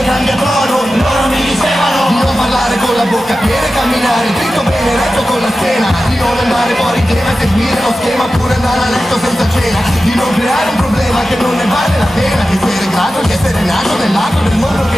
e cambia tono Loro mi dicevano Di non parlare con la bocca piena e camminare Dritto bene retto con la schiena Di non andare fuori tema e seguire lo schema Pure andare a letto senza cena Di non creare un problema che non ne vale la pena Di essere grato, di essere nato del mondo